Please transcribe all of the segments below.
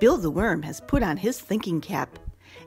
Bill the Worm has put on his thinking cap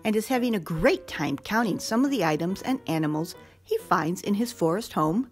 and is having a great time counting some of the items and animals he finds in his forest home,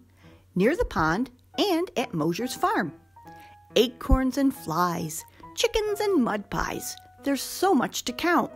near the pond, and at Mosher's farm. Acorns and flies, chickens and mud pies. There's so much to count.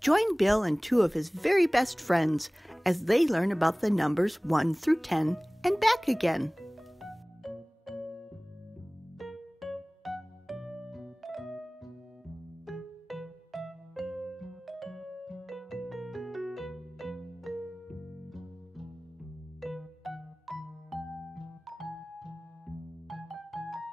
Join Bill and two of his very best friends as they learn about the numbers 1 through 10 and back again.